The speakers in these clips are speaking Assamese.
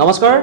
নমস্কাৰ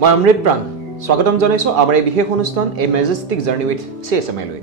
মই অমৃত প্ৰাণ। স্বাগতম জনাইছোঁ আমাৰ এই বিশেষ অনুষ্ঠান এই majestic journey with C S M আইলৈ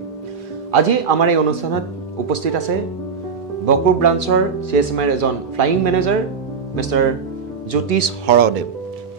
আজি আমাৰ এই অনুষ্ঠানত উপস্থিত আছে বকুৰ ব্ৰাঞ্চৰ চি এছ এম আইৰ এজন flying manager mister Jyotish Hardev.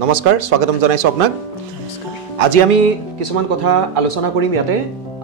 নমস্কাৰ স্বাগতম জনাইছোঁ আপোনাক। আজি আমি কিছুমান কথা আলোচনা কৰিম ইয়াতে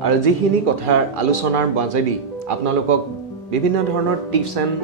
আৰু যিখিনি কথাৰ আলোচনাৰ মাজেদি আপোনালোকক বিভিন্ন ধৰণৰ টিপছ এণ্ড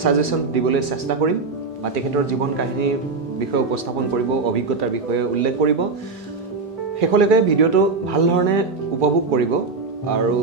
ছাজেশ্যন দিবলৈ চেষ্টা কৰিম। বা তেখেতৰ জীৱন কাহিনীৰ বিষয়ে উপস্থাপন কৰিব অভিজ্ঞতাৰ বিষয়ে উল্লেখ কৰিব। শেষলৈকে ভিডিঅ'টো ভাল ধৰণে উপভোগ কৰিব আৰু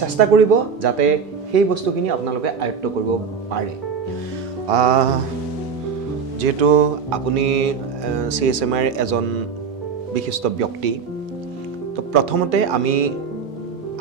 চেষ্টা কৰিব যাতে সেই বস্তুখিনি আপোনালোকে আয়ত্ব কৰিব পাৰে। যিহেতু আপুনি চি এছ এম আইৰ এজন বিশিষ্ট ব্যক্তি তো প্ৰথমতে আমি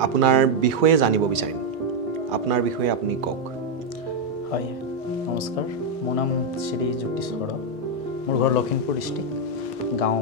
আপোনাৰ বিষয়ে জানিব বিচাৰিম। আপোনাৰ বিষয়ে আপুনি কওক। হয় নমস্কাৰ। মোৰ নাম শ্ৰী জ্যোতিষ বড়ো মোৰ ঘৰ লখিমপুৰ ডিষ্ট্ৰিক্ট গাঁও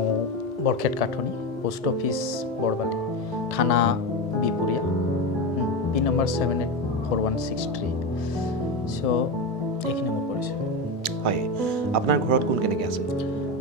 বৰখেট কাঠনি পোষ্ট অফিচ বৰবালি থানা Bipuria. P number seven eight four one six three চ' এইখিনি মোৰ পৰিচয় হয় আপোনাৰ ঘৰত কোন কেনেকৈ আছে?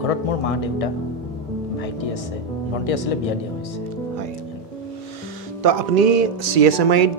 ঘৰত মোৰ মা দেউতা ভাইটি আছে ভণ্টি আছিলে বিয়া দিয়া হৈছে। হয়। তো আপুনি চি এছ এম আইত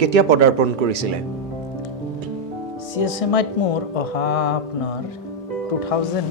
কেতিয়া পদাৰ্পণ কৰিছিলে? চি এছ এম আইত মোৰ অহা আপোনাৰ টু থাউজেণ্ড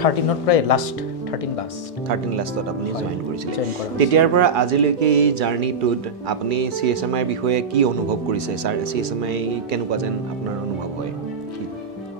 থাৰ্টিনৰ পৰাই লাষ্ট থাৰ্টিন লাষ্ট থাৰ্টিন লাষ্টত আপুনি জইন কৰিছিলে। তেতিয়াৰ পৰা আজিলৈকে এই জাৰ্ণিটোত আপুনি চি এছ এম আইৰ বিষয়ে কি অনুভৱ কৰিছে? Sir C S M I কেনেকুৱা যেন আপোনাৰ অনুভৱ হয়?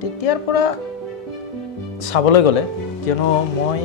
তেতিয়াৰ পৰা চাবলৈ গ'লে কিয়নো মই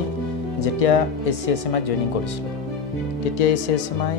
যেতিয়া এই চি এছ এম আইত জইনিং কৰিছিলোঁ তেতিয়া এই চি এছ এম আই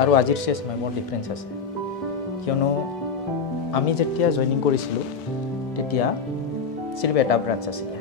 আৰু আজিৰ চি এছ এম আই বৰ ডিফাৰেঞ্চ আছে। কিয়নো আমি যেতিয়া জইনিং কৰিছিলোঁ তেতিয়া চিৰিফ এটা ব্ৰাঞ্চ আছিলে।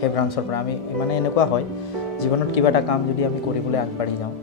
সেই ব্ৰাঞ্চৰ পৰা আমি মানে এনেকুৱা হয় জীৱনত কিবা এটা কাম যদি আমি কৰিবলৈ আগবাঢ়ি যাওঁ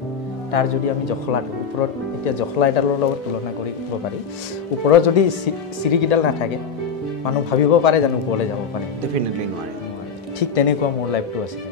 তাৰ যদি আমি জখলাটো ওপৰত এতিয়া জখলা এডালৰ লগত তুলনা কৰি দিব পাৰি ওপৰত যদি চি- চিৰিকেইডাল নাথাকে মানুহ ভাবিব পাৰে জানো ওপৰলৈ যাব পাৰে। ডেফিনেটলি নোৱাৰে। ঠিক তেনেকুৱা মোৰ লাইফটো আছিলে।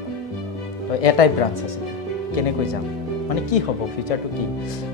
তো এটাই ব্ৰাঞ্চ আছিলে কেনেকৈ যাম? মানে কি হ'ব ফিউচাৰটো কি?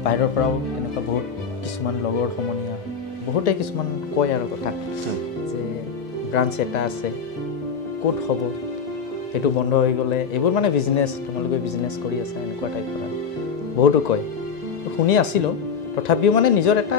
বাহিৰৰ পৰাও এনেকুৱা বহুত কিছুমান লগৰ সমনীয়া বহুতে কিছুমান কয় আৰু কথা যে ব্ৰাঞ্চ এটা আছে ক'ত হ'ব? সেইটো বন্ধ হৈ গ'লে এইবোৰ মানে বিজনেছ তোমালোকে বিজনেছ কৰি আছা এনেকুৱা টাইপ কৰা বহুতো কয়। শুনি আছিলোঁ তথাপিও মানে নিজৰ এটা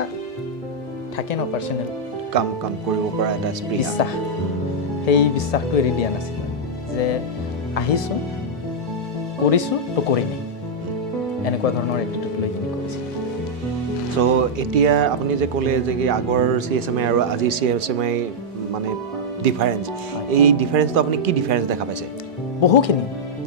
থাকে ন পাৰ্চনেল কাম কাম কৰিব পৰা এটা বিশ্বাস। সেই বিশ্বাসটো এৰি দিয়া নাছিলোঁ। যে আহিছোঁ কৰিছোঁ তো কৰিমেই। এনেকুৱা ধৰণৰ এটিটিউড লৈ কিনি কৰিছিলোঁ। চ' এতিয়া আপুনি যে ক'লে যে কি আগৰ চি এছ এম আই আৰু আজিৰ চি এছ এম আই মানে ডিফাৰেঞ্চ এই ডিফাৰেঞ্চটো আপুনি কি ডিফাৰেঞ্চ দেখা পাইছে? বহুখিনি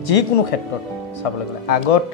যিকোনো ক্ষেত্ৰত চাবলৈ গ'লে। আগত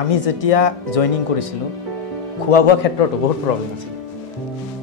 আমি যেতিয়া জইনিং কৰিছিলোঁ খোৱা বোৱা ক্ষেত্ৰতো বহুত প্ৰব্লেম আছিল।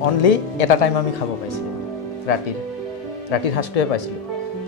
অনলি এটা টাইম আমি খাব পাইছিলোঁ ৰাতিৰ। ৰাতিৰ সাঁজটোৱে পাইছিলোঁ।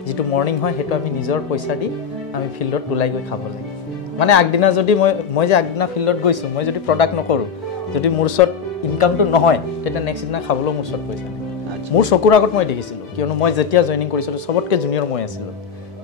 যিটো মৰ্ণিং হয় সেইটো আমি নিজৰ পইচা দি আমি ফিল্ডত ওলাই গৈ খাব লাগে। মানে আগদিনা যদি মই মই যে আগদিনা ফিল্ডত গৈছোঁ মই যদি প্ৰডাক্ট নকৰোঁ যদি মোৰ ওচৰত ইনকামটো নহয় তেতিয়া নেক্সট দিনা খাবলৈও মোৰ ওচৰত পইচা নাই। মোৰ চকুৰ আগত মই দেখিছিলোঁ কিয়নো মই যেতিয়া জইনিং কৰিছিলোঁ চবতকৈ জুনিয়ৰ মই আছিলোঁ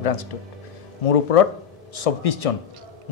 ব্ৰাঞ্চটোত মোৰ ওপৰত চৌব্বিছজন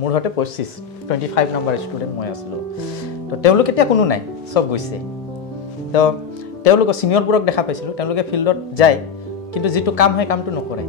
মোৰ সৈতে পঁচিছ টুৱেণ্টি ফাইভ নাম্বাৰ ষ্টুডেণ্ট মই আছিলোঁ। তো তেওঁলোক এতিয়া কোনো নাই চব গৈছে। তো তেওঁলোকৰ ছিনিয়ৰবোৰক দেখা পাইছিলোঁ তেওঁলোকে ফিল্ডত যায় কিন্তু যিটো কাম হয় কামটো নকৰে।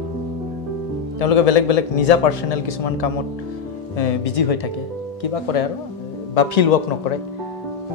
তেওঁলোকে বেলেগ বেলেগ নিজা পাৰ্চনেল কিছুমান কামত বিজি হৈ থাকে। কিবা কৰে আৰু বা ফিল্ড ৱৰ্ক নকৰে।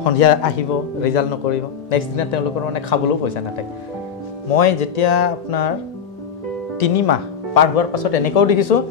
সন্ধিয়া আহিব ৰিজাল্ট নকৰিব। নেক্সট দিনা তেওঁলোকৰ মানে খাবলৈও পইচা নাথাকে। মই যেতিয়া আপোনাৰ তিনি মাহ পাৰ হোৱাৰ পাছত এনেকুৱাও দেখিছোঁ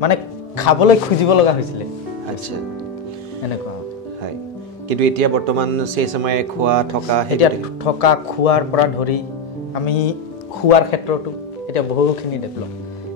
মানে খাবলৈ খুজিব লগা হৈছিলে। আচ্ছা। এনেকুৱা। হয়। কিন্তু এতিয়া বৰ্তমান এম আই খোৱা থকা এতিয়া থকা খোৱাৰ পৰা ধৰি আমি খোৱাৰ ক্ষেত্ৰতো এতিয়া বহুখিনি ডেভেলপ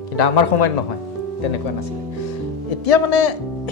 কিন্তু আমাৰ সময়ত নহয় তেনেকুৱা নাছিলে। এতিয়া মানে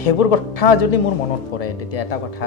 সেইবোৰ কথা যদি মোৰ মনত পৰে তেতিয়া এটা কথা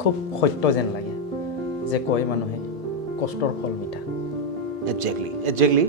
খুব সত্য যেন লাগে যে কয় মানুহে কষ্টৰ ফল মিঠা। একজেক্টলি একজেক্টলি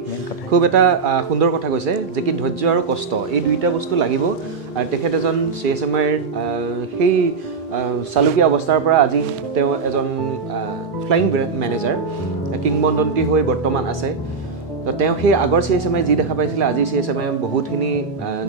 খুব এটা সুন্দৰ কথা কৈছে যে কি ধৈৰ্য আৰু কষ্ট এই দুইটা বস্তু লাগিব। আৰু তেখেত এজন চি এছ এম আইৰ সেই চালুকীয়া অৱস্থাৰ পৰা আজি তেওঁ এজন ফ্লাইং মেনেজাৰ কিংবদন্তী হৈ বৰ্তমান আছে। তো তেওঁ সেই আগৰ চি এছ এম আই যি দেখা পাইছিলে আজি চি এছ এম আই বহুতখিনি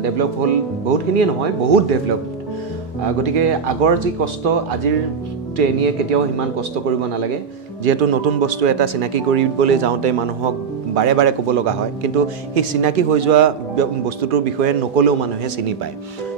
ডেভেলপ হ'ল। বহুতখিনিয়ে নহয় বহুত ডেভেলপ গতিকে আগৰ যি কষ্ট আজিৰ ট্ৰেইনীয়ে কেতিয়াও সিমান কষ্ট কৰিব নালাগে। যিহেতু নতুন বস্তু এটা চিনাকি কৰিবলৈ যাওঁতে মানুহক বাৰে বাৰে ক'ব লগা হয়। কিন্তু সেই চিনাকি হৈ যোৱা বস্তুটোৰ বিষয়ে নক'লেও মানুহে চিনি পায়।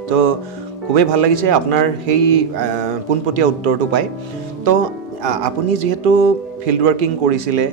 তো খুবেই ভাল লাগিছে আপোনাৰ সেই পোনপটীয়া উত্তৰটো পাই। তো আপুনি যিহেতু ফিল্ড ৱৰ্কিং কৰিছিলে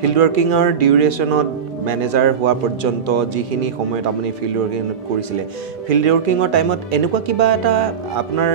ফিল্ড ৱৰ্কিঙৰ ডিউৰেশ্যনত মেনেজাৰ হোৱা পৰ্যন্ত যিখিনি সময়ত আপুনি ফিল্ড ৱৰ্কিং কৰিছিলে ফিল্ড ৱৰ্কিঙৰ টাইমত এনেকুৱা কিবা এটা আপোনাৰ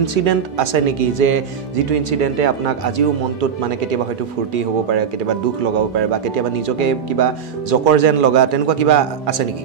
ইনচিডেণ্ট আছে নেকি? যে যিটো ইনচিডেণ্টে আপোনাক আজিও মনটোত মানে কেতিয়াবা হয়তো ফূৰ্তি হ'ব পাৰে কেতিয়াবা দুখ লগাব পাৰে বা কেতিয়াবা নিজকে কিবা জকৰ যেন লগা তেনেকুৱা কিবা আছে নেকি?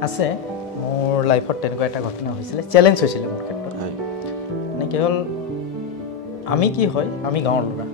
আছে। মোৰ লাইফত তেনেকুৱা এটা ঘটনা হৈছিলে চেলেঞ্জ হৈছিলে মোৰ ক্ষেত্ৰত। মানে কি হ'ল আমি কি হয় আমি গাঁৱৰ ল'ৰা।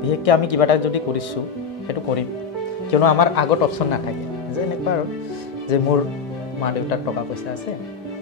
বিশেষকৈ আমি কিবা এটা যদি কৰিছোঁ সেইটো কৰিম। কিয়নো আমাৰ আগত অপশ্যন নাথাকে। যে এনেকুৱা আৰু যে মোৰ মা দেউতাৰ টকা পইচা আছে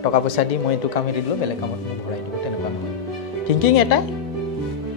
টকা পইচা দি মই এইটো কাম এৰি দিলোঁ বেলেগ কামত মোক ভৰাই দিব তেনেকুৱা নহয় থিংকিং এটাই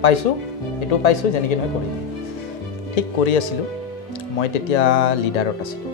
পাইছোঁ এইটো পাইছোঁ যেনেকৈ নহয় কৰিম ঠিক কৰি আছিলোঁ মই তেতিয়া লিডাৰত আছিলোঁ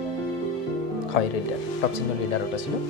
হয় লিডাৰ টপ ছিংগল লিডাৰত আছিলোঁ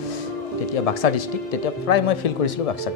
তেতিয়া বাক্সা ডিষ্ট্ৰিক্ট তেতিয়া প্ৰায় মই ফিল কৰিছিলোঁ বাক্সা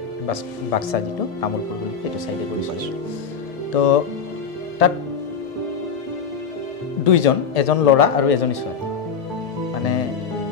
বাক্সা যিটো তামোলপুৰ বুলি সেইটো চাইডে কৰিছিলোঁ তো তাত দুইজন এজন ল'ৰা আৰু এজনী ছোৱালী মানে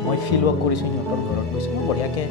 মই ফিল্ড ৱৰ্ক কৰিছোঁ সিহঁতৰ ঘৰত গৈছোঁ মই বঢ়িয়াকৈ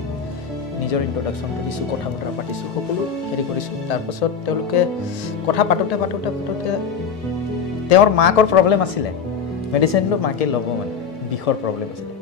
নিজৰ ইণ্ট্ৰডাকশ্যনটো দিছোঁ কথা বতৰা পাতিছোঁ, সকলো হেৰি কৰিছোঁ। তাৰপাছত তেওঁলোকে কথা পাতোঁতে পাতোঁতে পাতোঁতে তেওঁৰ মাকৰ প্ৰব্লেম আছিলে। মেডিচিনটো মাকে ল'ব মানে বিষৰ প্ৰব্লেম আছিলে।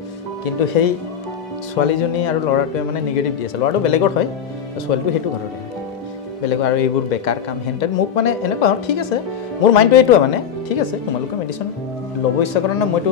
কিন্তু সেই ছোৱালীজনী আৰু ল'ৰাটোৱে মানে নিগেটিভ দি আছে। ল'ৰাটো বেলেগত হয় ছোৱালীটো সেইটো ঘৰতে। বেলেগৰ আৰু এইবোৰ বেকাৰ কাম হেন তেন মোক মানে এনেকুৱা আৰু ঠিক আছে, মোৰ মাইণ্ডটো এইটোৱে মানে ঠিক আছে, তোমালোকে মেডিচিন ল'ব ইচ্ছা কৰা নাই, মইতো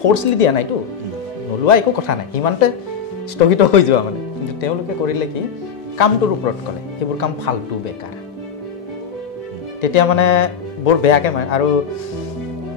ফ'ৰ্চলি দিয়া নাইতো। নোলোৱা একো কথা নাই। সিমানতে স্থগিত হৈ যোৱা মানে। কিন্তু তেওঁলোকে কৰিলে কি কামটোৰ ওপৰত ক'লে সেইবোৰ কাম ফাল্টু বেকাৰ। তেতিয়া মানে বৰ বেয়াকৈ মানে আৰু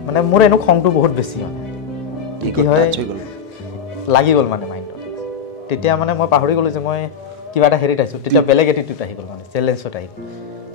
মানে মোৰ এনেও খংটো বহুত বেছি মানে। কি হয় গ'ল? লাগি গ'ল মানে মাইণ্ডত তেতিয়া মানে মই পাহৰি গ'লোঁ যে মই কিবা এটা হেৰিত আহিছোঁ। তেতিয়া বেলেগ এটিটিউড আহি গ'ল মানে চেলেঞ্জত আহিল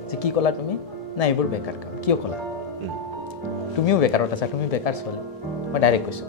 যে কি ক'লা তুমি? নাই এইবোৰ বেকাৰ কাম। কিয় ক'লা। তুমিও বেকাৰত আছা তুমি বেকাৰ ছোৱালী। মই ডাইৰেক্ট কৈছোঁ।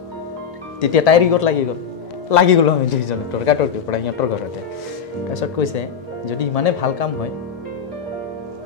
তেতিয়া তাইৰ ইগত লাগি গ'ল। লাগি গ'লোঁ আমি দুইজনে তৰ্কা তৰ্কিৰ পৰা সিহঁতৰ ঘৰতে। তাৰপিছত কৈছে যদি ইমানেই ভাল কাম হয়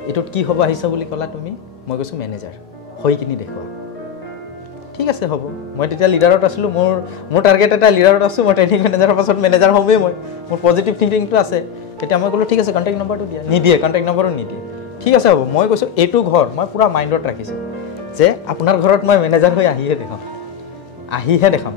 এইটোত কি হ'ব আহিছা বুলি ক'লা তুমি? মই কৈছোঁ মেনেজাৰ হৈ কিনি দেখুওৱা ঠিক আছে হ'ব। মই তেতিয়া লিডাৰত আছিলোঁ মোৰ মোৰ টাৰ্গেট এটা লিডাৰত আছোঁ মই ট্ৰেইনিং মেনেজাৰৰ পাছত মেনেজাৰ হ'মেই মই। মোৰ পজিটিভ থিংকিংটো আছে। তেতিয়া মই ক'লোঁ ঠিক আছে কণ্টেক্ট নম্বৰটো দিয়া। নিদিয়ে কণ্টেক্ট নম্বৰো নিদিয়ে। ঠিক আছে হ'ব। মই কৈছোঁ এইটো ঘৰ মই পূৰা মাইণ্ডত ৰাখিছোঁ যে আপোনাৰ ঘৰত মই মেনেজাৰ হৈ আহিহে দেখাম। আহিহে দেখাম।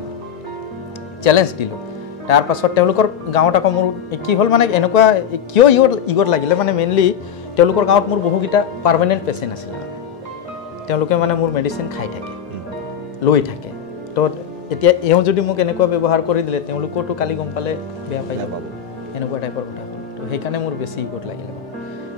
চেলেঞ্জ দিলোঁ। তাৰপাছত তেওঁলোকৰ গাঁৱত আকৌ মোৰ কি হ'ল মানে এনেকুৱা কিয় ইগত ইগত লাগিলে মানে মেইনলি তেওঁলোকৰ গাঁৱত মোৰ বহুকেইটা পাৰ্মানেণ্ট পেচেণ্ট আছিলে। তেওঁলোকে মানে মোৰ মেডিচিন খাই থাকে লৈ থাকে। তো এতিয়া এওঁ যদি মোক এনেকুৱা ব্যৱহাৰ কৰি দিলে তেওঁলোকৰতো কালি গম পালে বেয়া পাই যাব। এনেকুৱা টাইপৰ কথা হ'ল। তো সেইকাৰণে মোৰ বেছি ইগত লাগিলে।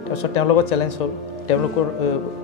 তাৰপিছত তেওঁৰ লগত চেলেঞ্জ হ'ল। তেওঁলোকৰ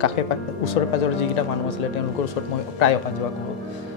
কাষে পাশে ওচৰে পাজৰে যিকেইটা মানুহ আছিলে তেওঁলোকৰ ওচৰত মই প্ৰায় অহা যোৱা কৰোঁ।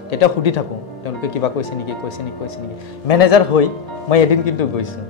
তেতিয়া সুধি থাকোঁ তেওঁলোকে কিবা কৈছে নেকি কৈছে নেকি কৈছে নেকি। মেনেজাৰ হৈ মই এদিন কিন্তু গৈছোঁ।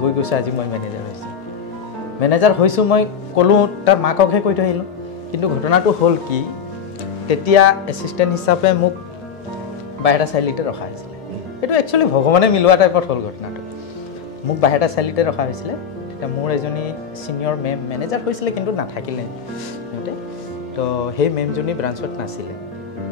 গৈ গৈছোঁ আজি মই মেনেজাৰ হৈছোঁ। মেনেজাৰ হৈছোঁ মই ক'লোঁ তাৰ মাককহে কৈ থৈ আহিলোঁ। কিন্তু ঘটনাটো হ'ল কি তেতিয়া এছিষ্টেণ্ট হিচাপে মোক বাহিৰা চাৰিআলিতে ৰখা হৈছিলে। এইটো একচুৱেলি ভগৱানে মিলোৱা টাইপত হ'ল ঘটনাটো। মোক বাহিৰা চাৰিআলিতে ৰখা হৈছিলে। তেতিয়া মোৰ এজনী ছিনিয়ৰ মেম মেনেজাৰ হৈছিলে কিন্তু নাথাকিলে। সিহঁতে। তো সেই মেমজনী ব্ৰাঞ্চত নাছিলে।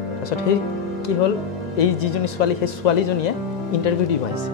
তাৰপিছত সেই কি হ'ল? এই যিজনী ছোৱালী সেই ছোৱালীজনীয়ে ইণ্টাৰভিউ দিব আহিছে।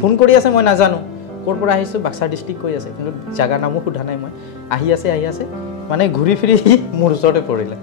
ফোন কৰি আছে মই নাজানো। ক'ৰ পৰা আহিছোঁ বাক্সা ডিষ্ট্ৰিক্ট কৈ আছে। কিন্তু জেগা নামো সোধা নাই মই। আহি আছে আহি আছে। মানে ঘূৰি ফিৰি মোৰ ওচৰতে পৰিলে।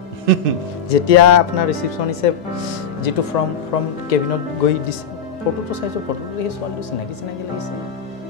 যেতিয়া আপোনাৰ ৰিচিপশ্যনিছে যিটো ফ্ৰম ফ্ৰম কেবিনত গৈ দিছে ফটোটো চাইছোঁ ফটোটো দেখি ছোৱালীটো চিনাকি চিনাকি লাগিছে।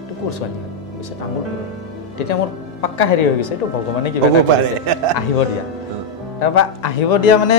এইটো ক'ৰ ছোৱালী হয়? কৈছে তামোলপুৰৰ তেতিয়া মোৰ পাক্কা হেৰি হৈ গৈছে এইটো ভগৱানে কিবা। আহিব দিয়া। তাৰপৰা আহিব দিয়া মানে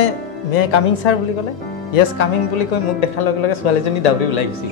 মে কামিং ছাৰ বুলি ক'লে? য়েছ কামিং বুলি কৈ মোক দেখাৰ লগে লগে ছোৱালীজনী দাউৰি ওলাই গৈছে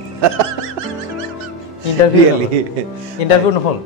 ইণ্টাৰভিউ নহ'ল।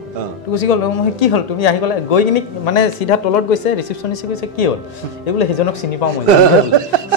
তো গুচি গ'ল মই কি হ'ল? তুমি আহি গ'লে গৈ কিনি মানে চিধা তলত গৈছে ৰিচিপশ্যনিছে কৈছে কি হ'ল? এই বোলে সেইজনক চিনি পাওঁ মই।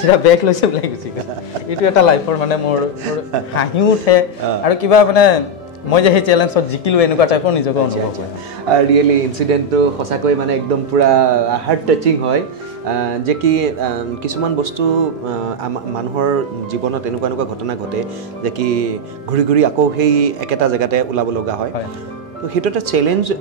চিধা বেগ লৈছে ওলাই গুচি গ'ল। এইটো এটা লাইফৰ মানে মোৰ হাঁহিও উঠে আৰু কিবা মানে মই যে সেই চেলেঞ্জত জিকিলোঁ এনেকুৱা টাইপৰ নিজকে অনুভৱ হয়। ৰিয়েলি ইনচিডেণ্টটো সঁচাকৈ মানে একদম পূৰা হাৰ্ট টাচিং হয়। যে কি কিছুমান বস্তু আহ, আমা- মানুহৰ জীৱনত এনেকুৱা এনেকুৱা ঘটনা ঘটে যে কি ঘূৰি ঘূৰি আকৌ সেই একেটা জেগাতে ওলাব লগা হয়। তো সেইটো এটা চেলেঞ্জ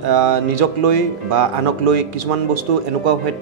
নিজক লৈ বা আনক লৈ কিছুমান বস্তু এনেকুৱা হয়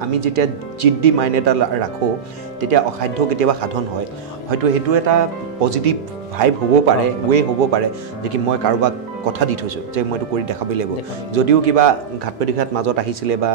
আমি যেতিয়া জিদ্দি মাইণ্ড এটা ৰাখোঁ তেতিয়া অসাধ্য কেতিয়াবা সাধন হয়। হয়তো সেইটো এটা পজিটিভ ভাইব হ'ব পাৰে ৱে হ'ব পাৰে যে কি মই কাৰোবাক কথা দি থৈছোঁ যে মই এইটো কৰি দেখাবই লাগিব। যদিও কিবা ঘাট প্ৰতিঘাত মাজত আহিছিলে বা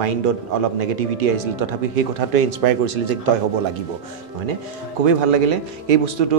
মাইণ্ডত অলপ নেগেটিভিটি আহিছিলে তথাপি সেই কথাটোৱে ইনস্পায়াৰ কৰিছিলে যে তই হ'ব লাগিব হয়নে? খুবেই ভাল লাগিলে। এই বস্তুটো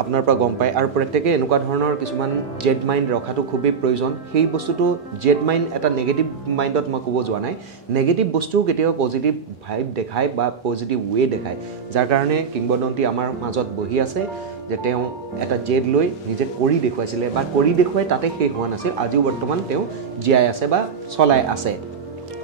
আপোনাৰ পৰা গম পায় আৰু প্ৰত্যেকে এনেকুৱা ধৰণৰ কিছুমান জেড মাইণ্ড ৰখাটো খুবেই প্ৰয়োজন। সেই বস্তুটো জেড মাইণ্ড এটা নেগেটিভ মাইণ্ডত মই ক'ব যোৱা নাই। নেগেটিভ বস্তুও কেতিয়াবা পজিটিভ ভাইব দেখায় বা পজিটিভ ৱে দেখায়। যাৰ কাৰণে কিংবদন্তী আমাৰ মাজত বহি আছে যে তেওঁ এটা জেদ লৈ নিজে কৰি দেখুৱাইছিলে বা কৰি দেখুৱাই তাতে শেষ হোৱা নাছিল। আজিও বৰ্তমান তেওঁ জীয়াই আছে বা চলাই আছে।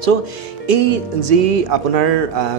চ' এই যি আপোনাৰ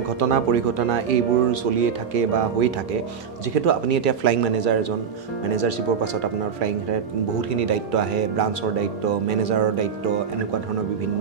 ঘটনা পৰিঘটনা এইবোৰ চলিয়ে থাকে বা হৈ থাকে যিহেতু আপুনি এতিয়া ফ্লাইং মেনেজাৰ এজন মেনেজাৰশ্বিপৰ পাছত আপোনাৰ ফ্লাইং হেড বহুতখিনি দায়িত্ব আহে ব্ৰাঞ্চৰ দায়িত্ব মেনেজাৰৰ দায়িত্ব এনেকুৱা ধৰণৰ বিভিন্ন।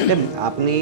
এতিয়া আপুনি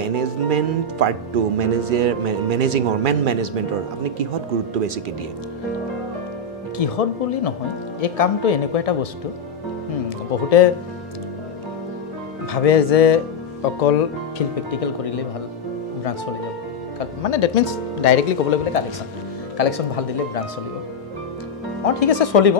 মেনেজমেণ্ট পাৰ্টটো মেনেজাৰ মেনেজিঙৰ মেন মেনেজমেণ্টৰ আপুনি কিহত গুৰুত্ব বেছিকৈ দিয়ে? কিহত বুলি নহয় এই কামটো এনেকুৱা এটা বস্তু বহুতে ভাবে যে অকল ফিল্ড প্ৰেক্টিকেল কৰিলেই ভাল ব্ৰাঞ্চ চলি যাব কা- মানে ডেট মিনছ ডাইৰেক্টলি ক'বলৈ গ'লে কালেকশ্যন কালেকশ্যন ভাল দিলে ব্ৰাঞ্চ চলিব। অঁ ঠিক আছে চলিব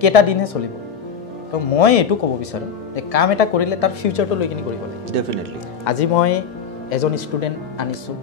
কেইটা দিনহে চলিব। তো মই এইটো ক'ব বিচাৰোঁ যে কাম এটা কৰিলে তাৰ ফিউচাৰটো লৈ কিনি কৰিব লাগে ডেফিনেটলি আজি মই এজন ষ্টুডেণ্ট আনিছোঁ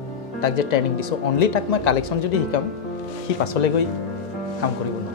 তাক যে ট্ৰেইনিং দিছোঁ অনলি তাক মই কালেকশ্যন যদি শিকাম সি পাছলৈ গৈ কাম কৰিব নোৱাৰে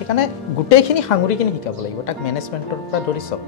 সেইকাৰণে গোটেইখিনি সাঙুৰি কিনি শিকাব লাগিব। তাক মেনেজমেণ্টৰ পৰা ধৰি চব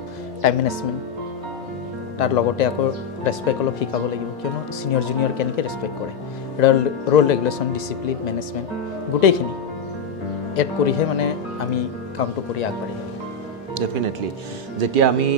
টাইম মেনেজমেণ্ট তাৰ লগতে আকৌ ৰেচপেক্ট অলপ শিকাব লাগিব কিয়নো ছিনিয়ৰ জুনিয়ৰ কেনেকৈ ৰেচপেক্ট কৰে। ৰল ৰেগুলেশ্যন ডিচিপ্লিন মেনেজমেণ্ট গোটেইখিনি। এড কৰিহে মানে আমি কামটো কৰি আগবাঢ়ি যাম ডেফিনেটলি যেতিয়া আমি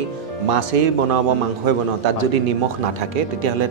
মাছেই বনাওঁ বা মাংসই বনাওঁ তাত যদি নিমখ নাথাকে তেতিয়াহ'লে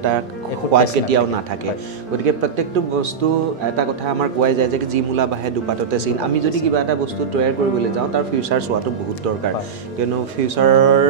একো সোৱাদ কেতিয়াও নাথাকে। গতিকে প্ৰত্যেকটো বস্তু এটা কথা আমাৰ কোৱাই যায় যে যি মূলা বাঢ়ে দুপাততে চিন। আমি যদি কিবা এটা বস্তু তৈয়াৰ কৰিবলৈ যাওঁ তাৰ ফিউচাৰ চোৱাটো বহুত দৰকাৰ। কিয়নো ফিউচাৰৰ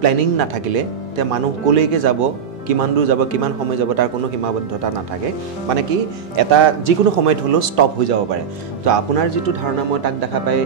প্লেনিং নাথাকিলে তেতিয়া মানুহ ক'লৈকে যাব কিমান দূৰ যাব কিমান সময় যাব তাৰ কোনো সীমাবদ্ধতা নাথাকে। মানে কি এটা যিকোনো সময়ত হ'লেও ষ্টপ হৈ যাব পাৰে। তো আপোনাৰ যিটো ধাৰণা মই তাক দেখা পাই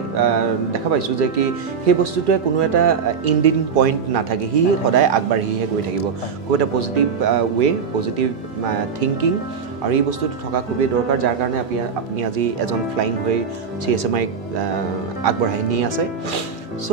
দেখা পাইছোঁ যে কি সেই বস্তুটোৱে কোনো এটা ইণ্ডিং পইণ্ট নাথাকে। সি সদায় আগবাঢ়িহে গৈ থাকিব। খুব এটা পজিটিভ ৱে পজিটিভ থিংকিং আৰু এই বস্তুটো থকা খুবেই দৰকাৰ যাৰ কাৰণে আপুনি আপুনি আজি এজন ফ্লাইং হৈ চি এছ এম আইক আগবঢ়াই নি আছে। চ'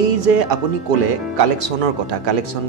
এই যে আপুনি ক'লে কালেকশ্যনৰ কথা কালেকশ্যন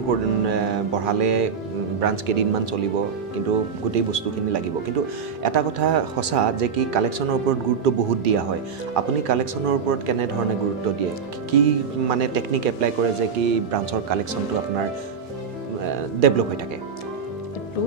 বঢ়ালে ব্ৰাঞ্চ কেইদিনমান চলিব কিন্তু গোটেই বস্তুখিনি লাগিব। কিন্তু এটা কথা সঁচা যে কি কালেকশ্যনৰ ওপৰত গুৰুত্ব বহুত দিয়া হয়। আপুনি কালেকশ্যনৰ ওপৰত কেনেধৰণে গুৰুত্ব দিয়ে? কি মানে টেকনিক এপ্লাই কৰে যে কি ব্ৰাঞ্চৰ কালেকশ্যনটো আপোনাৰ ডেভেলপ হৈ থাকে? এইটো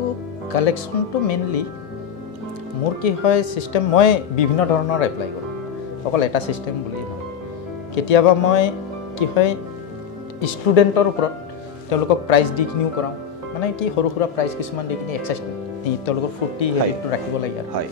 কালেকশ্যনটো মেইনলি মোৰ কি হয় ছিষ্টেম মই বিভিন্ন ধৰণৰ এপ্লাই কৰোঁ। অকল এটা ছিষ্টেম বুলিয়েই নহয়। কেতিয়াবা মই কি হয় ষ্টুডেণ্টৰ ওপৰত তেওঁলোকক প্ৰাইজ দি কিনিও কৰাওঁ। মানে কি সৰু সুৰা প্ৰাইজ কিছুমান দি কিনি এক্সাৰচাইজ দি তেওঁলোকৰ ফূৰ্তি। হেৰিটো ৰাখিব লাগে আৰু। হয়।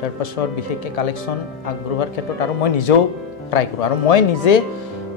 তাৰপাছত বিশেষকৈ কালেকশ্যন আগবঢ়োৱাৰ ক্ষেত্ৰত আৰু মই নিজেও ট্ৰাই কৰোঁ। আৰু মই নিজে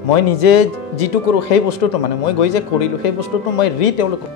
মই নিজে যিটো কৰোঁ সেই বস্তুটো মানে মই গৈ যে কৰিলোঁ সেই বস্তুটো মই ৰি তেওঁলোকক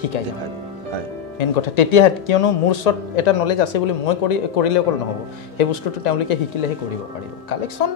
শিকাই যাওঁ হয় মেইন কথা তেতিয়াহে কিয়নো মোৰ ওচৰত এটা নলেজ আছে বুলি মই কৰি কৰিলে অকল নহ'ব। সেই বস্তুটো তেওঁলোকে শিকিলেহে কৰিব পাৰিব। কালেকশ্যন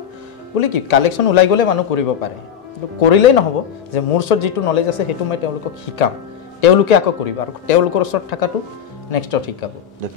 বুলি কি? কালেকশ্যন ওলাই গ'লে মানুহ কৰিব পাৰে। কিন্তু কৰিলেই নহ'ব। যে মোৰ ওচৰত যিটো নলেজ আছে সেইটো মই তেওঁলোকক শিকাম। তেওঁলোকে আকৌ কৰিব আৰু তেওঁলোকৰ ওচৰত থকাটো নেক্সটত শিকাব.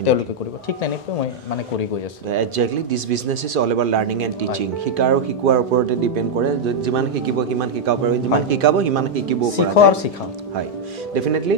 তেওঁলোকে কৰিব। ঠিক তেনেকৈ মই মানে কৰি গৈ আছোঁ। Exactly this business is all about learning and teaching শিকা আৰু শিকোৱাৰ ওপৰতে ডিপেণ্ড কৰে। যিমান শিকিব সিমান শিকাব পাৰিব যিমান শিকাব সিমান শিকিব পৰা শিকোঁ যায়। আৰু শিকাওঁ। হয়। ডেফিনেটলি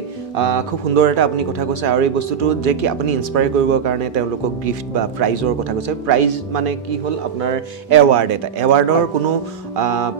খুব সুন্দৰ এটা আপুনি কথা কৈছে আৰু এই বস্তুটো যে কি আপুনি ইনস্পায়াৰ কৰিবৰ কাৰণে তেওঁলোকক গিফ্ট বা প্ৰাইজৰ কথা কৈছে। প্ৰাইজ মানে কি হ'ল? আপোনাৰ এৱাৰ্ড এটা। এৱাৰ্ডৰ কোনো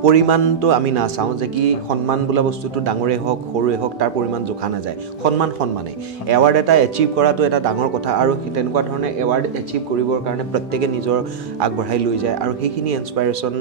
পৰিমাণটো আমি নাচাওঁ যে কি সন্মান বোলা বস্তুটো ডাঙৰেই হওক সৰুৱে হওক তাৰ পৰিমাণ জোখা নাযায়। সন্মান সন্মানেই। এৱাৰ্ড এটা এচিভ কৰাটো এটা ডাঙৰ কথা আৰু সেই তেনেকুৱা ধৰণে এৱাৰ্ড এচিভ কৰিবৰ কাৰণে প্ৰত্যেকে নিজৰ আগবঢ়াই লৈ যায় আৰু সেইখিনি ইনস্পাইৰেশ্যন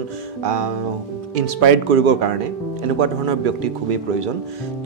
ইনস্পায়াৰ্ড কৰিবৰ কাৰণে এনেকুৱা ধৰণৰ ব্যক্তি খুবেই প্ৰয়োজন।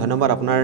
ধন্যবাদ আপোনাৰ।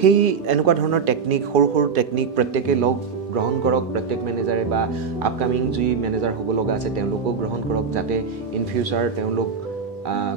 সেই এনেকুৱা ধৰণৰ টেকনিক সৰু সৰু টেকনিক প্ৰত্যেকে লগ গ্ৰহণ কৰক প্ৰত্যেক মেনেজাৰে বা আপকামিং যি মেনেজাৰ হ'ব লগা আছে তেওঁলোকেও গ্ৰহণ কৰক যাতে ইন ফিউচাৰ তেওঁলোক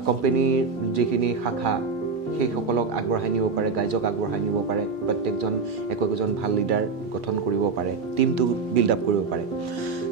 কোম্পেনীৰ যিখিনি শাখা সেইসকলক আগবঢ়াই নিব পাৰে গাইজক আগবঢ়াই নিব পাৰে প্ৰত্যেকজন একো একোজন ভাল লিডাৰ গঠন কৰিব পাৰে টীমটো বিল্ড আপ কৰিব পাৰে।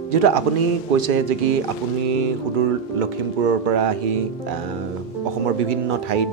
যিহেতু আপুনি কৈছে যে কি আপুনি সুদূৰ লখিমপুৰৰ পৰা আহি অসমৰ বিভিন্ন ঠাইত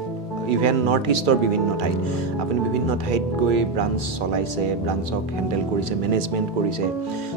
ইভেন নৰ্থ ইষ্টৰ বিভিন্ন ঠাইত আপুনি বিভিন্ন ঠাইত গৈ ব্ৰাঞ্চ চলাইছে ব্ৰাঞ্চক হেণ্ডেল কৰিছে মেনেজমেণ্ট কৰিছে।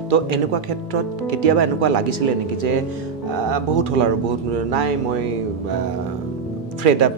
তো এনেকুৱা ক্ষেত্ৰত কেতিয়াবা এনেকুৱা লাগিছিলে নেকি যে বহুত হ'ল আৰু বহুত নাই মই ফ্ৰেড আপ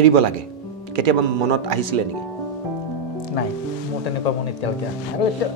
এৰিব লাগে? কেতিয়াবা মনত আহিছিলে নেকি? নাই মোৰ তেনেকুৱা মন এতিয়ালৈকে আৰু এতিয়া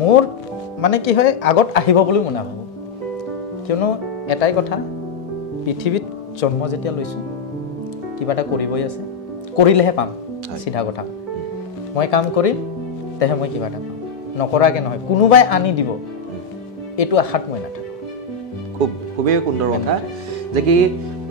মোৰ মানে কি হয় আগত আহিব বুলিও মই নাভাবোঁ কিয়নো এটাই কথা পৃথিৱীত জন্ম যেতিয়া লৈছোঁ কিবা এটা কৰিবই আছে কৰিলেহে পাম। চিধা কথা। মই কাম কৰিম তেহে মই কিবা এটা পাম। নকৰাকৈ নহয় কোনোবাই আনি দিব। এইটো আশাত মই নাথাকোঁ। খুব খুবেই সুন্দৰ কথা। যে কি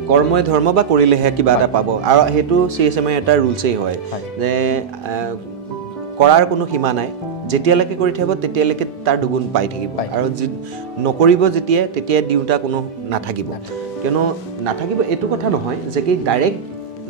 কৰ্মই ধৰ্ম বা কৰিলেহে কিবা এটা পাব। আৰু সেইটো চি এছ এম আই এটা ৰুলছেই হয়। যে কৰাৰ কোনো সীমা নাই। যেতিয়ালৈকে কৰি থাকিব তেতিয়ালৈকে তাৰ দুগুণ পাই থাকিব। আৰু যি নকৰিব যেতিয়াই তেতিয়াই দিওঁতা কোনো নাথাকিব। কিয়নো নাথাকিব এইটো কথা নহয় যে কি ডাইৰেক্ট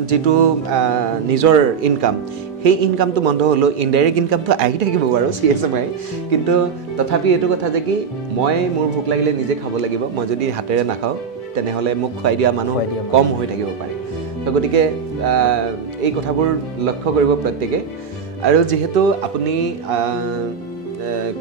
যিটো নিজৰ ইনকাম সেই ইনকামটো বন্ধ হ'লেও ইনডাইৰেক্ট ইনকামটো আহি থাকিব বাৰু চি এছ এম আই কিন্তু তথাপি এইটো কথা যে কি মই মোৰ ভোক লাগিলে নিজে খাব লাগিব মই যদি হাতেৰে নাখাওঁ তেনেহ'লে মোক খুৱাই দিয়া মানুহ। কম হৈ থাকিব পাৰে। তো গতিকে এই কথাবোৰ লক্ষ্য কৰিব প্ৰত্যেকে। আৰু যিহেতু আপুনি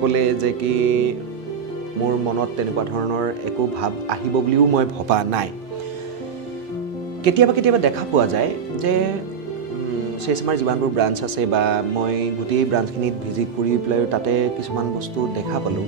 ক'লে যে কি মোৰ মনত তেনেকুৱা ধৰণৰ একো ভাৱ আহিব বুলিও মই ভবা নাই। কেতিয়াবা কেতিয়াবা দেখা পোৱা যায় যে চি এছ এমৰ যিমানবোৰ ব্ৰাঞ্চ আছে বা মই গোটেই ব্ৰাঞ্চখিনিত ভিজিট কৰি পেলাই তাতে কিছুমান বস্তু দেখা পালোঁ।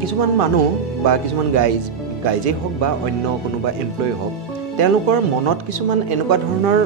কিছুমান মানুহ বা কিছুমান গাইজ গাইজেই হওক বা অন্য কোনোবা এমপ্লয়ী হওক তেওঁলোকৰ মনত কিছুমান এনেকুৱা ধৰণৰ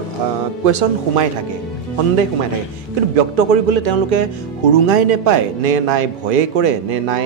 কুৱেশ্যন সোমাই থাকে সন্দেহ সোমাই থাকে। কিন্তু ব্যক্ত কৰিবলৈ তেওঁলোকে সুৰুঙাই নেপায় নে নাই ভয়ে কৰে নে নাই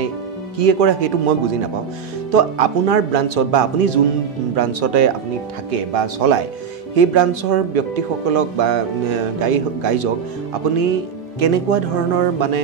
কিয়ে কৰে সেইটো মই বুজি নাপাওঁ। তো আপোনাৰ ব্ৰাঞ্চত বা আপুনি যোন ব্ৰাঞ্চতে আপুনি থাকে বা চলায় সেই ব্ৰাঞ্চৰ ব্যক্তিসকলক বা গাই গাইজক আপুনি কেনেকুৱা ধৰণৰ মানে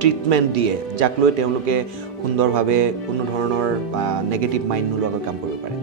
ট্ৰিটমেণ্ট দিয়ে যাক লৈ তেওঁলোকে সুন্দৰভাৱে কোনো ধৰণৰ বা নেগেটিভ মাইণ্ড নোলোৱাকৈ কাম কৰিব পাৰে?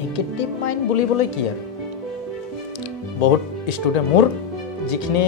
নিগেটিভ মাইণ্ড বুলিবলৈ কি আৰু? বহুত ষ্টুডেণ্ট মোৰ যিখিনি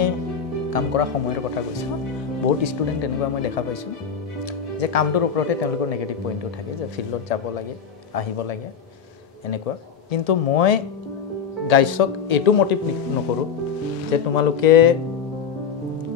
কাম কৰা সময়ৰ কথা কৈছোঁ বহুত ষ্টুডেণ্ট তেনেকুৱা মই দেখা পাইছোঁ যে কামটোৰ ওপৰতে তেওঁলোকৰ নিগেটিভ পইণ্টটো থাকে যে ফিল্ডত যাব লাগে আহিব লাগে এনেকুৱা। কিন্তু মই গাইছক এইটো মটিভ নকৰোঁ যে তোমালোকে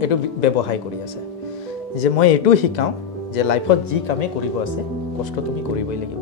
এইটো ব্যৱসায় কৰি আছে। যে মই এইটো শিকাওঁ যে লাইফত যি কামেই কৰিব আছে কষ্ট তুমি কৰিবই লাগিব।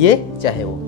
ইয়ে চাহে অ'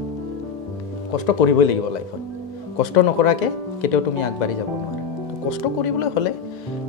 কষ্ট কৰিবই লাগিব লাইফত কষ্ট নকৰাকৈ কেতিয়াও তুমি আগবাঢ়ি যাব নোৱাৰা। কষ্ট কৰিবলৈ হ'লে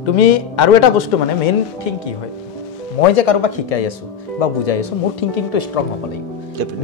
তুমি আৰু এটা বস্তু মানে মেইন থিং কি হয় মই যে কাৰোবাক শিকাই আছোঁ বা বুজাই আছোঁ মোৰ থিংকিংটো ষ্ট্ৰং হ'ব লাগিব।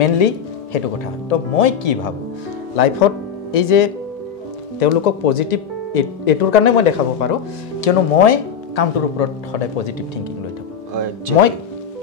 মেইনলি সেইটো কথা। তো মই কি ভাবোঁ? লাইফত এই যে তেওঁলোকক পজিটিভ এইটোৰ কাৰণে মই দেখাব পাৰোঁ কিয়নো মই কামটোৰ ওপৰত সদায় পজিটিভ থিংকিং লৈ থাকোঁ। মই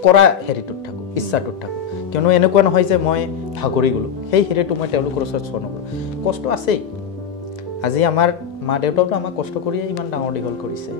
কৰা হেৰিটোত থাকোঁ ইচ্ছাটোত থাকোঁ। কিয়নো এনেকুৱা নহয় যে মই ভাগৰি গ'লোঁ সেই হেৰিটো মই তেওঁলোকৰ ওচৰত চোৱা নকৰোঁ কষ্ট আছেই। আজি আমাৰ মা দেউতাওতো আমাক কষ্ট কৰিয়ে ইমান ডাঙৰ দীঘল কৰিছে।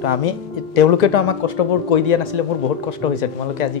তো আমি তেওঁলোকেতো আমাক কষ্টবোৰ কৈ দিয়া নাছিলে মোৰ বহুত কষ্ট হৈছে তোমালোকে আজি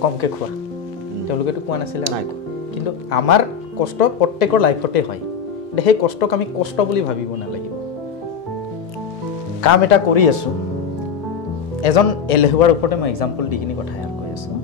কমকৈ খোৱা। তেওঁলোকেতো কোৱা নাছিলে নাই। কিন্তু আমাৰ কষ্ট প্ৰত্যেকৰ লাইফতে হয়। সেই কষ্টক আমি কষ্ট বুলি ভাবিব নালাগিব। কাম এটা কৰি আছোঁ। এজন এলেহুৱাৰ ওপৰতে মই এক্সাম্পল দি কিনি কথা ইয়াত কৈ আছোঁ।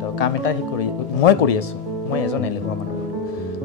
তো কাম এটা সি কৰি মই কৰি আছোঁ মই এজন এলেহুৱা মানুহ।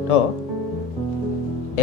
তো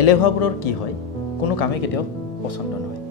এলেহুৱাবোৰৰ কি হয় কোনো কামেই কেতিয়াও পচন্দ নহয়।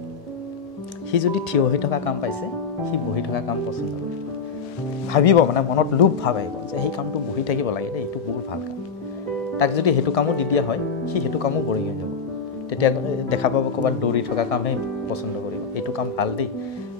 সি যদি থিয় হৈ থকা কাম পাইছে সি বহি থকা কাম পচন্দ কৰে ভাবিব মানে মনত লোভ ভাৱ আহিব যে সেই কামটো বহি থাকিব লাগে দেই এইটো বহুত ভাল কাম। তাক যদি সেইটো কামো দি দিয়া হয় সি সেইটো কামো বৰি হৈ যাব। তেতিয়া দেখা পাব ক'ৰবাত দৌৰি থকা কামহে পচন্দ কৰিব। এইটো কাম ভাল দেই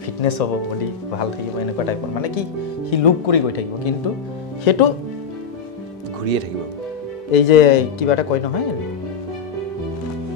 ফিটনেছ হ'ব বডি ভাল থাকিব এনেকুৱা টাইপৰ মানে কি সি লোভ কৰি গৈ থাকিব। কিন্তু সেইটো ঘূৰিয়ে থাকিব। এই যে কিবা এটা কয় নহয়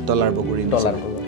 ডলাৰ বগৰী ডলাৰ বগৰী।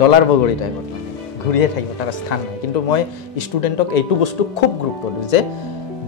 ডলাৰ বগৰী টাইপত মানে। ঘূৰিয়ে থাকিব তাৰ স্থান নাই। কিন্তু মই ষ্টুডেণ্টক এইটো বস্তু খুব গুৰুত্ব দিওঁ যে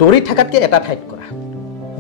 দৌৰি থকাতকৈ এটা ঠাইত কৰা।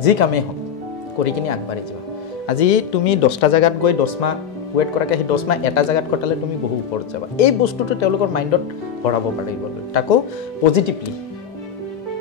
যি কামেই হওক। কৰি কিনি আগবাঢ়ি যোৱা। আজি তুমি দহটা জেগাত গৈ দহ মাহ ৱেইট কৰাকৈ সেই দহ মাহ এটা জেগাত কটালে তুমি বহু ওপৰত যাবা। এই বস্তুটো তেওঁলোকৰ মাইণ্ডত ভৰাব পাৰিব। তাকো পজিটিভলি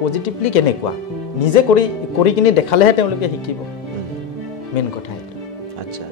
পজিটিভলি কেনেকুৱা? নিজে কৰি কৰি কিনি দেখালেহে তেওঁলোকে শিকিব। মেইন কথা এইটো। আচ্ছা।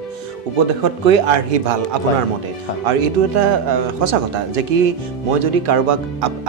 উপদেশতকৈ আৰ্হি ভাল আপোনাৰ মতে। আৰু এইটো এটা সঁচা কথা যে কি মই যদি কাৰোবাক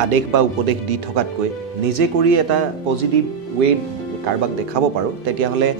আদেশ বা উপদেশ দি থকাতকৈ নিজে কৰি এটা পজিটিভ ৱেত কাৰোবাক দেখাব পাৰোঁ তেতিয়াহ'লে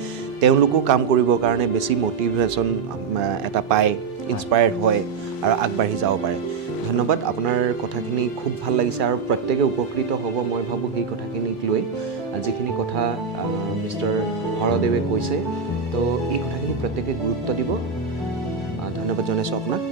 তেওঁলোকো কাম কৰিবৰ কাৰণে বেছি মটিভেশ্যন এটা পায় ইনস্পায়াৰ্ড হয় আৰু আগবাঢ়ি যাব পাৰে। ধন্যবাদ আপোনাৰ কথাখিনি খুব ভাল লাগিছে আৰু প্ৰত্যেকে উপকৃত হ'ব মই ভাবোঁ সেই কথাখিনিক লৈ। যিখিনি কথা মিষ্টাৰ হৰদেৱে কৈছে তো এই কথাখিনি প্ৰত্যেকে গুৰুত্ব দিব। ধন্যবাদ জনাইছোঁ আপোনাক।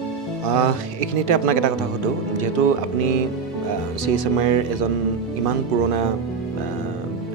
এইখিনিতে আপোনাক এটা কথা সুধোঁ যিহেতু আপুনি চি এছ এম আইৰ এজন ইমান পুৰণা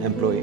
এমপ্লয়ী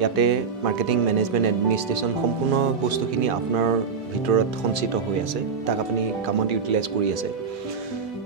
ইয়াতে মাৰ্কেটিং মেনেজমেণ্ট এডমিনিষ্ট্ৰেশ্যন সম্পূৰ্ণ বস্তুখিনি আপোনাৰ ভিতৰত সঞ্চিত হৈ আছে তাক আপুনি কামত ইউটিলাইজ কৰি আছে।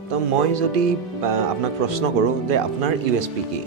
তো মই যদি আপোনাক প্ৰশ্ন কৰোঁ যে আপোনাৰ ইউ এছ পি কি?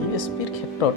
ইউ এছ পিৰ ক্ষেত্ৰত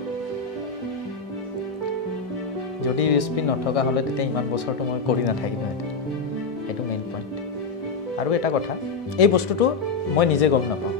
যদি ইউ এছ পি নথকা হ'লে তেতিয়া ইমান বছৰটো মই কৰি নাথাকিলোহেঁতেন সেইটো মেইন পইণ্ট আৰু এটা কথা এই বস্তুটো মই নিজে গম নাপাওঁ।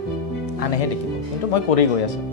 আনেহে দেখিব কিন্তু মই কৰি গৈ আছোঁ।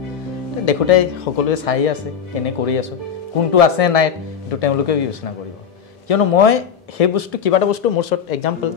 দেখোঁতে সকলোৱে চাই আছে কেনে কৰি আছোঁ কোনটো আছে নাই সেইটো তেওঁলোকে বিবেচনা কৰিব। কিয়নো মই সেই বস্তু কিবা এটা বস্তু মোৰ ওচৰত এক্সাম্পল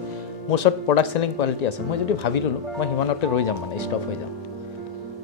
মোৰ ওচৰত প্ৰডাক্ট চেলিং কোৱালিটি আছে মই যদি ভাবি ল'লোঁ মই সিমানতে ৰৈ যাম মানে ষ্টপ হৈ যাম।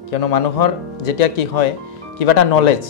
কিয়নো মানুহৰ যেতিয়া কি হয় কিবা এটা নলেজ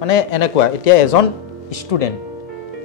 মানে এনেকুৱা এতিয়া এজন ষ্টুডেণ্ট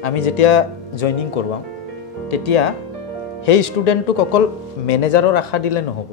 আমি যেতিয়া জইনিং কৰোৱাওঁ তেতিয়া সেই ষ্টুডেণ্টটোক অকল মেনেজাৰৰ আশা দিলে নহ'ব।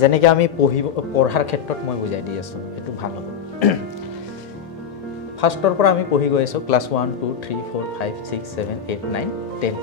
যেনেকৈ আমি পঢ়িব পঢ়াৰ ক্ষেত্ৰত মই বুজাই দি আছোঁ সেইটো ভাল হ'ব। ফাৰ্ষ্টৰ পৰা আমি পঢ়ি গৈ আছোঁ class one two three four five six seven eight nine ten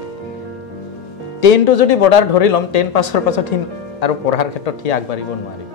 টেনটো যদি বৰ্ডাৰ ধৰি ল'ম টেন পাছৰ পাছত সি আৰু পঢ়াৰ ক্ষেত্ৰত সি আগবাঢ়িব নোৱাৰিব।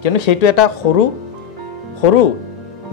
কিয়নো সেইটো এটা সৰু সৰু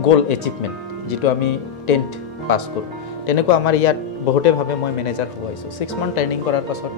গ'ল এচিভমেণ্ট যিটো আমি টেন্থ পাছ কৰোঁ। তেনেকুৱা আমাৰ ইয়াত বহুতে ভাবে মই মেনেজাৰ হোৱাইছোঁ। ছিক্স মান্থ ট্ৰেইনিং কৰাৰ পাছত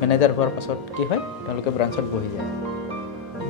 মেনেজাৰ হোৱাৰ পাছত কি হয়? তেওঁলোকে ব্ৰাঞ্চত বহি যায়।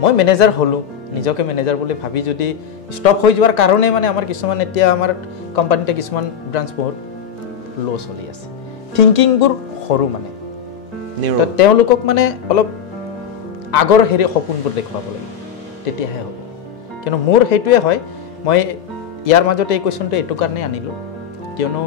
মই মেনেজাৰ হ'লোঁ নিজকে মেনেজাৰ বুলি ভাবি যদি ষ্টপ হৈ যোৱাৰ কাৰণে মানে আমাৰ কিছুমান এতিয়া আমাৰ কোম্পানীতে কিছুমান ব্ৰাঞ্চ বহুত ল' চলি আছে। থিংকিংবোৰ সৰু মানে। তেওঁলোকক মানে অলপ আগৰ হেৰি সপোনবোৰ দেখুৱাব লাগিব তেতিয়াহে হ'ব। কিয়নো মোৰ সেইটোৱে হয় মই ইয়াৰ মাজতে এই কুৱেশ্যনটো এইটো কাৰণেই আনিলোঁ। কিয়নো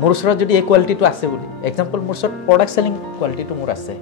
মোৰ ওচৰত যদি এই কোৱালিটিটো আছে বুলি এক্সাম্পল মোৰ ওচৰত প্ৰডাক্ট চেলিং কোৱালিটিটো মোৰ আছে।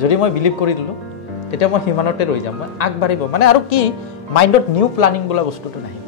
যদি মই বিলিভ কৰি দিলোঁ তেতিয়া মই সিমানতে ৰৈ যাম মই আগবাঢ়িব। মানে আৰু কি মাইণ্ডত নিউ প্লানিং বোলা বস্তুটো নাহিব।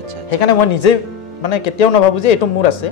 আচ্ছা সেইকাৰণে মই নিজে মানে কেতিয়াও নাভাবোঁ যে এইটো মোৰ আছে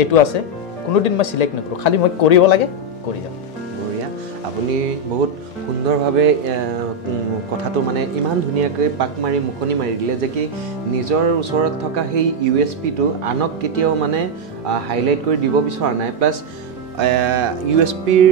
এইটো আছে কোনোদিন মই চিলেক্ট নকৰোঁ খালি মই কৰিব লাগে কৰি যাম। বঢ়িয়া। আপুনি বহুত সুন্দৰভাৱে কথাটো মানে ইমান ধুনীয়াকৈ পাক মাৰি মুখনি মাৰি দিলে যে কি নিজৰ ওচৰত থকা সেই ইউ এছ পিটো আনক কেতিয়াও মানে হাইলাইট কৰি দিব বিচৰা নাই। প্লাছ ইউ এছ পিৰ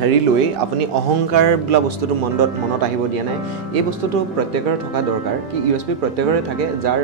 হেৰি লৈ আপুনি অহংকাৰ বোলা বস্তুটো মনত মনত আহিব দিয়া নাই। এই বস্তুটো প্ৰত্যেকৰে থকা দৰকাৰ। কি ইউ এছ পি প্ৰত্যেকৰে থাকে যাৰ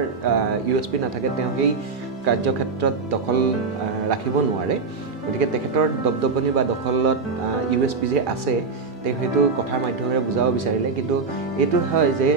ইউ এছ পি নাথাকে তেওঁ সেই কাৰ্যক্ষেত্ৰত দখল ৰাখিব নোৱাৰে। গতিকে তেখেতৰ দপদপনি বা দখলত ইউ এছ পি যে আছে তেওঁ সেইটো কথাৰ মাধ্যমেৰে বুজাব বিচাৰিলে। কিন্তু এইটো হয় যে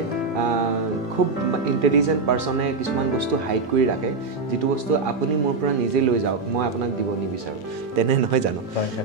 খুব ইণ্টেলিজেণ্ট পাৰ্চনে কিছুমান বস্তু হাইড কৰি ৰাখে। যিটো বস্তু আপুনি মোৰ পৰা নিজে লৈ যাওক মই আপোনাক দিব নিবিচাৰোঁ। তেনে নহয় জানো।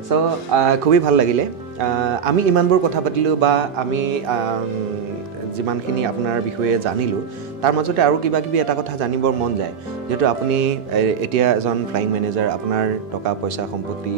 চ' খুবেই ভাল লাগিলে। আমি ইমানবোৰ কথা পাতিলোঁ বা আম, যিমানখিনি আপোনাৰ বিষয়ে জানিলোঁ তাৰ মাজতে আৰু কিবা কিবি এটা কথা জানিবৰ মন যায়। যিহেতু আপুনি এতিয়া এজন ফ্লাইং মেনেজাৰ আপোনাৰ টকা পইচা সম্পত্তি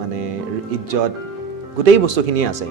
মানে ইজ্জত গোটেই বস্তুখিনি আছে।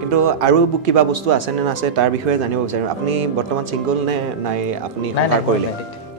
কিন্তু আৰু কিবা বস্তু আছে নে নাছে তাৰ বিষয়ে জানিব বিচাৰিম। আপুনি বৰ্তমান ছিংগল নে নাই? আপুনি কৰিলে।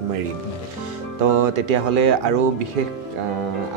মেৰিড তো তেতিয়াহ'লে আৰু বিশেষ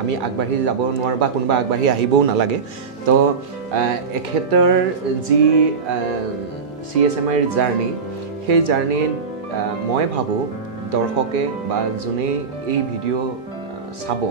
আমি আগবাঢ়ি যাব নোৱাৰোঁ বা কোনোবা আগবাঢ়ি আহিবও নালাগে। তো এখেতৰ যি চি এছ এম আইৰ জাৰ্ণি সেই জাৰ্ণিত মই ভাবোঁ দৰ্শকে বা যোনেই এই ভিডিঅ' চাব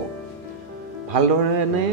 ভালধৰণে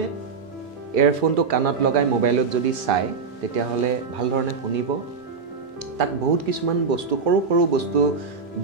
এয়াৰফোনটো কাণত লগাই মোবাইলত যদি চায় তেতিয়াহ'লে ভালধৰণে শুনিব। তাত বহুত কিছুমান বস্তু সৰু সৰু বস্তু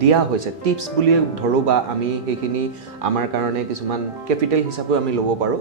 দিয়া হৈছে টিপছ বুলিয়ে ধৰোঁ বা আমি সেইখিনি আমাৰ কাৰণে কিছুমান কেপিটেল হিচাপেও আমি ল'ব পাৰোঁ।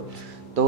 তো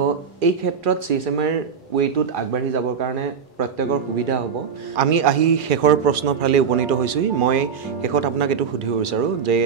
এই ক্ষেত্ৰত চি এছ এম আইৰ ৱেটোত আগবাঢ়ি যাবৰ কাৰণে প্ৰত্যেকৰ সুবিধা হ'ব। আমি আহি শেষৰ প্ৰশ্নৰ ফালে উপনীত হৈছোঁহি। মই শেষত আপোনাক এইটো সুধিব বিচাৰোঁ যে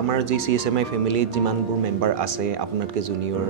আমাৰ যি চি এছ এম আই ফেমিলিত যিমানবোৰ মেম্বাৰ আছে আপোনাতকৈ জুনিয়ৰ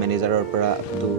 মেনেজাৰৰ পৰা টো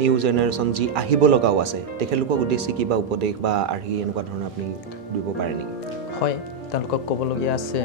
নিউ জেনেৰেশ্যন যি আহিব লগাও আছে তেখেতলোকক উদ্দেশ্যি কিবা উপদেশ বা আৰ্হি এনেকুৱা ধৰণৰ আপুনি দিব পাৰে নেকি? হয় তেওঁলোকক ক'বলগীয়া আছে।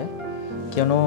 কিয়নো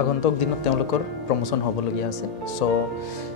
আগন্তুক দিনত তেওঁলোকৰ প্ৰমোশ্যন হ'বলগীয়া আছে। চ'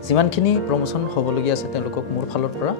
যিমানখিনি প্ৰমোশ্যন হ'বলগীয়া আছে তেওঁলোকক মোৰ ফালৰ পৰা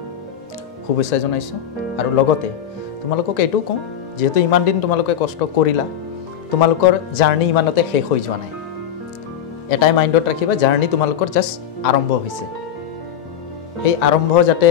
শুভেচ্ছা জনাইছোঁ। আৰু লগতে তোমালোকক এইটোও কওঁ যিহেতু ইমান দিন তোমালোকে কষ্ট কৰিলা তোমালোকৰ জাৰ্ণি ইমানতে শেষ হৈ যোৱা নাই। এটাই মাইণ্ডত ৰাখিবা জাৰ্ণি তোমালোকৰ জাষ্ট আৰম্ভ হৈছে। সেই আৰম্ভ যাতে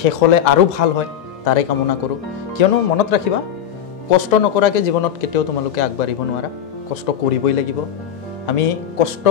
শেষ হ'লে আৰু ভাল হয় তাৰে কামনা কৰোঁ। কিয়নো মনত ৰাখিবা কষ্ট নকৰাকৈ জীৱনত কেতিয়াও তোমালোকে আগবাঢ়িব নোৱাৰা। কষ্ট কৰিবই লাগিব। আমি কষ্ট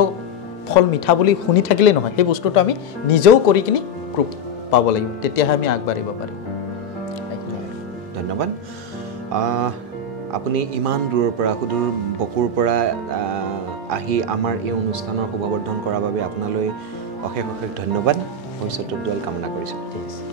ফল মিঠা বুলি শুনি থাকিলেই নহয় সেই বস্তুটো আমি নিজেও কৰি কিনি পাব লাগিব। তেতিয়াহে আমি আগবাঢ়িব পাৰিম। ধন্যবাদ। আপুনি ইমান দূৰৰ পৰা সুদূৰ বকুৰ পৰা আহ, আমাৰ এই অনুষ্ঠানৰ শুভবৰ্ধন কৰাৰ বাবে আপোনালৈ অশেষ অশেষ ধন্যবাদ। ভৱিষ্যত উজ্জ্বল কামনা কৰিছোঁ। ঠিক আছে।